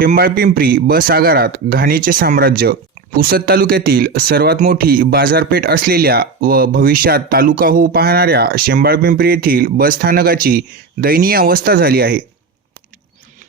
शेंबाळपिंपरी बस आगारात घाणीचे साम्राज्य. पुसद तालुक्यातील सर्वात मोठी बाजारपेठ असलेल्या व भविष्यात तालुका होऊ पाहणाऱ्या शेंबाळपिंपरी येथील बसस्थानकाची दयनीय अवस्था झाली आहे.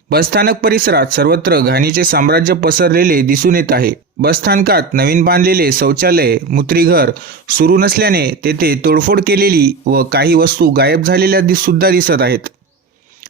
बसस्थानक परिसरात सर्वत्र घाणीचे साम्राज्य पसरलेले दिसून येत आहे. बसस्थानकात नवीन बांधलेले शौचालय मूत्रीघर सुरू नसल्याने तेथे तोडफोड केलेली व काही वस्तू गायब झालेल्या दिस सुद्धा दिसत आहेत.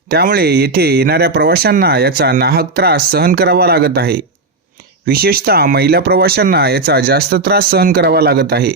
त्यामुळे येथे येणाऱ्या प्रवाशांना याचा नाहक त्रास सहन करावा लागत आहे. विशेषतः महिला प्रवाशांना याचा जास्त त्रास सहन करावा लागत आहे.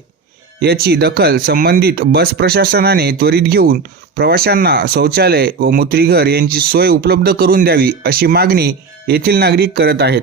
याची दखल संबंधित बस प्रशासनाने त्वरित घेऊन प्रवाशांना शौचालय व मूत्रीघर यांची सोय उपलब्ध करून द्यावी अशी मागणी येथील नागरिक करत आहेत.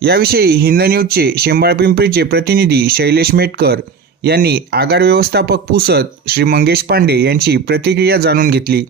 याविषयी हिंद न्यूजचे शेंबाळपिंपरीचे प्रतिनिधी शैलेश मेटकर यांनी आगार व्यवस्थापक पुसत श्री मंगेश पांडे यांची प्रतिक्रिया जाणून घेतली.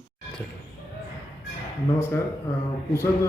नमस्कार. पुसद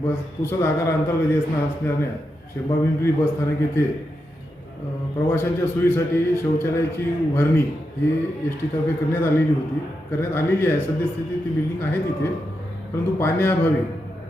बस पुसद आगार अंतर्गत असणार असल्याने शेंबापिंपरी बस स्थानक येथे प्रवाशांच्या सोयीसाठी शौचालयाची उभारणी ही एस टीतर्फे करण्यात आलेली होती. करण्यात आलेली आहे. सद्यस्थितीत ती बिल्डिंग आहे तिथे परंतु पाण्याअभावी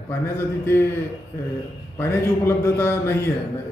पाण्याचा तिथे पाण्याची उपलब्धता नाही आहे.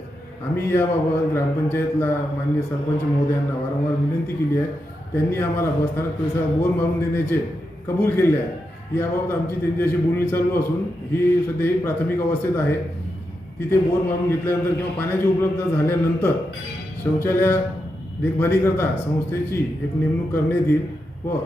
आम्ही याबाबत ग्रामपंचायतला माननीय सरपंच महोदयांना वारंवार विनंती केली आहे. त्यांनी आम्हाला बसस्थानक परिसरात बोर मारून देण्याचे कबूल केले आहे. याबाबत आमची त्यांच्याशी बोलणी चालू असून ही सध्या ही प्राथमिक अवस्थेत आहे. तिथे बोर मारून घेतल्यानंतर किंवा पाण्याची उपलब्धता झाल्यानंतर शौचालय देखभालीकरता संस्थेची एक नेमणूक करण्यात येईल व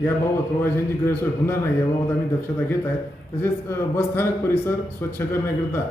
याबाबत प्रवाशांची गैरसोय होणार नाही याबाबत आम्ही दक्षता घेत आहेत. तसेच बसस्थानक परिसर स्वच्छ करण्याकरिता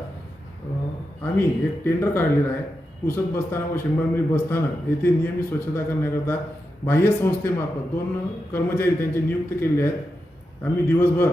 आम्ही एक टेंडर काढलेलं आहे. पुसद बसस्थानक व शेंबामिरी बसस्थानक येथे नियमित स्वच्छता करण्याकरता बाह्य संस्थेमार्फत दोन कर्मचारी त्यांचे नियुक्त केलेले आहेत. आम्ही दिवसभर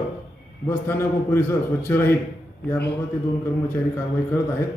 बसस्थानक व परिसर स्वच्छ राहील याबाबत ते दोन कर्मचारी कारवाई करत आहेत.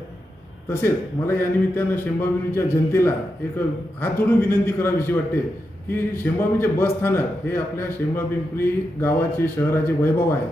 तसेच मला या निमित्तानं जनतेला एक हात जोडून विनंती करावीशी वाटते की शेंबाविनीचे बसस्थानक हे आपल्या शेंबापिंपरी गावाचे शहराचे वैभव आहे.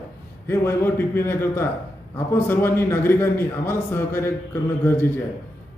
हे वैभव टिकविण्याकरता आपण सर्वांनी नागरिकांनी आम्हाला सहकार्य करणं गरजेचे आहे.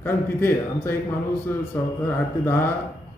कारण तिथे आमचा एक माणूस आठ ते दहा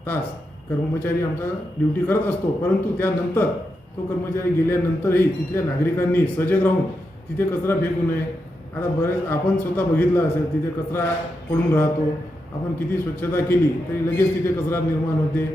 तास कर्मचारी आमचा ड्युटी करत असतो. परंतु त्यानंतर तो कर्मचारी गेल्यानंतरही तिथल्या नागरिकांनी सजग राहून तिथे कचरा फेकू नये. आता बरेच आपण स्वतः बघितलं असेल तिथे कचरा पडून राहतो. आपण किती स्वच्छता केली तरी लगेच तिथे कचरा निर्माण होते.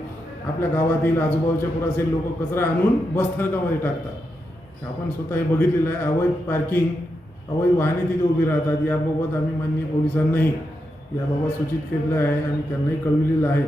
आपल्या गावातील आजूबाजूच्या पुराचे लोक कचरा आणून बसस्थानकामध्ये टाकतात. आपण स्वतः हे बघितलेलं आहे अवैध पार्किंग अवैध वाहने तिथे उभी राहतात. याबाबत आम्ही माननीय पोलिसांनाही याबाबत सूचित केलेलं आहे आणि त्यांनाही कळविलेलं आहे.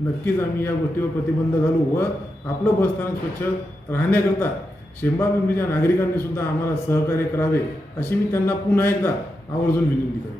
नक्कीच आम्ही या गोष्टीवर प्रतिबंध घालू व आपलं बसस्थानक स्वच्छ राहण्याकरता शेंबापिंपरीच्या नागरिकांनी सुद्धा आम्हाला सहकार्य करावे अशी मी त्यांना पुन्हा एकदा आवर्जून विनंती करेन.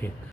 ठीक.